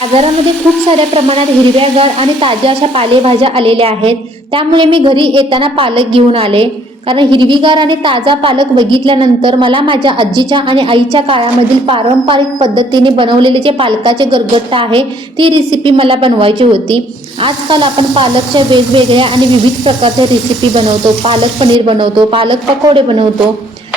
बाजारामध्ये खूप साऱ्या प्रमाणात हिरव्यागार आणि ताज्या अशा पालेभाज्या आलेल्या आहेत. त्यामुळे मी घरी येताना पालक घेऊन आले. कारण हिरवीगार आणि ताजा पालक बघितल्यानंतर मला माझ्या आजीच्या आणि आईच्या काळामधील पारंपरिक पद्धतीने बनवलेले जे पालकाचे गरगट्ट आहे ती रेसिपी मला बनवायची होती. आजकाल आपण पालकच्या वेगवेगळ्या आणि विविध प्रकारच्या रेसिपी बनवतो. पालक पनीर बनवतो पालक पकोडे बनवतो.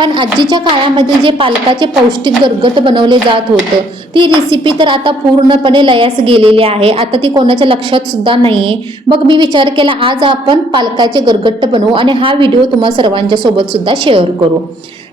पण आजीच्या काळामध्ये जे पालकाचे पौष्टिक गरगट बनवले जात होतं ती रेसिपी तर आता पूर्णपणे लयास गेलेली आहे. आता ती कोणाच्या लक्षात सुद्धा नाहीये. मग मी विचार केला आज आपण पालकाचे गरगट्ट बनवू आणि हा व्हिडिओ तुम्हा सर्वांच्या सोबत सुद्धा शेअर करू.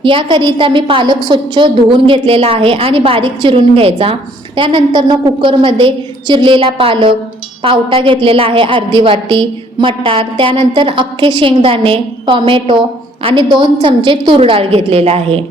याकरिता मी पालक स्वच्छ धुवून घेतलेला आहे आणि बारीक चिरून घ्यायचा. त्यानंतर न कुकरमध्ये चिरलेला पालक पावटा घेतलेला आहे अर्धी वाटी मटार त्यानंतर अख्खे शेंगदाणे टोमॅटो आणि दोन चमचे तूर डाळ घेतलेला आहे.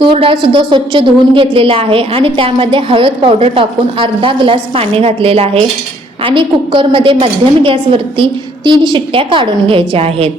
तूर डाळ सुद्धा स्वच्छ धुवून घेतलेला आहे आणि त्यामध्ये हळद पावडर टाकून अर्धा ग्लास पाणी घातलेलं आहे आणि कुकरमध्ये मध्यम गॅसवरती तीन शिट्ट्या काढून घ्यायच्या आहेत.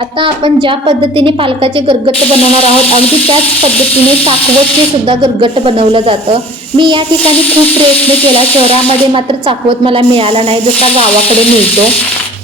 आता आपण ज्या पद्धतीने पालकाचे गरगट बनवणार आहोत अगदी त्याच पद्धतीने चाकवतचे सुद्धा गरगट बनवलं जातं. मी या ठिकाणी खूप प्रयत्न केला शहरामध्ये मात्र चाकवत मला मिळाला नाही जसा गावाकडे मिळतो.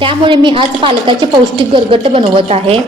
त्यामुळे मी आज पालकाचे पौष्टिक गरगट बनवत आहे.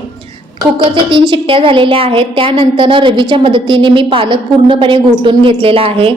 कुकरच्या तीन शिट्ट्या झालेल्या आहेत. त्यानंतर रवीच्या मदतीने मी पालक पूर्णपणे घोटून घेतलेला आहे.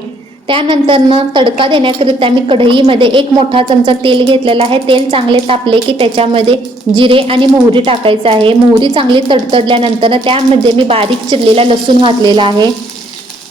त्यानंतरनं तडका देण्याकरिता मी कढईमध्ये एक मोठा चमचा तेल घेतलेला आहे. तेल चांगले तापले की त्याच्यामध्ये जिरे आणि मोहरी टाकायचं आहे. मोहरी चांगली तडतडल्यानंतर त्यामध्ये मी बारीक चिरलेला लसूण घातलेला आहे.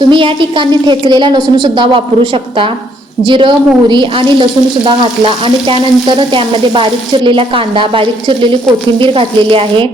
तुम्ही या ठिकाणी ठेचलेला लसूणसुद्धा वापरू शकता. जिरं मोहरी आणि लसूणसुद्धा घातला आणि त्यानंतर त्यामध्ये बारीक चिरलेला कांदा बारीक चिरलेली कोथिंबीर घातलेली आहे.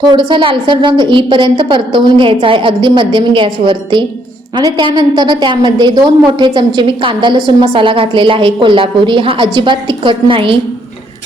थोडंसं लालसर रंग येईपर्यंत परतवून घ्यायचा आहे अगदी मध्यम गॅसवरती. आणि त्यानंतर त्यामध्ये दोन मोठे चमचे मी कांदा लसूण मसाला घातलेला आहे कोल्हापुरी. हा अजिबात तिखट नाही.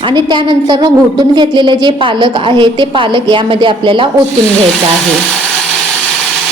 आणि त्यानंतर घोटून घेतलेले जे पालक आहे ते पालक यामध्ये आपल्याला ओतून घ्यायचं आहे.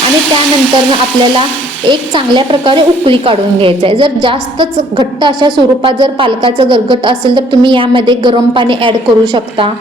आणि त्यानंतर आपल्याला एक चांगल्या प्रकारे उकळी काढून घ्यायचं आहे. जर जास्तच घट्ट अशा स्वरूपात जर पालकाचं गरगट असेल तर तुम्ही यामध्ये गरम पाणी ॲड करू शकता.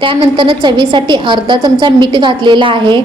त्यानंतर चवीसाठी अर्धा चमचा मीठ घातलेला आहे.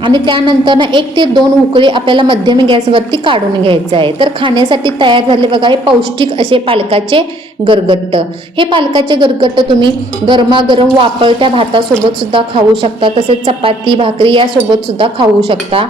आणि त्यानंतर एक ते दोन उकळी आपल्याला मध्यम गॅसवरती काढून घ्यायचं आहे. तर खाण्यासाठी तयार झाले बघा हे पौष्टिक असे पालकाचे गरगट्ट. हे पालकाचे गरगट्ट तुम्ही गरमागरम वापरत्या भातासोबत सुद्धा खाऊ शकता. तसेच चपाती भाकरी यासोबत सुद्धा खाऊ शकता.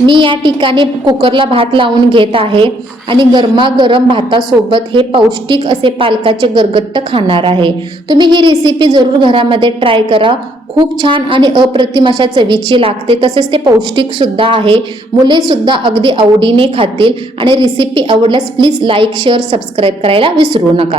मी या ठिकाणी कुकरला भात लावून घेत आहे आणि गरमागरम भातासोबत हे पौष्टिक असे पालकाचे गरगट्ट खाणार आहे. तुम्ही ही रेसिपी जरूर घरामध्ये ट्राय करा. खूप छान आणि अप्रतिम अशा चवीची लागते. तसेच ते पौष्टिक सुद्धा आहे. मुले सुद्धा अगदी आवडीने खातील आणि रेसिपी आवडल्यास प्लीज लाईक शेअर सबस्क्राईब करायला विसरू नका.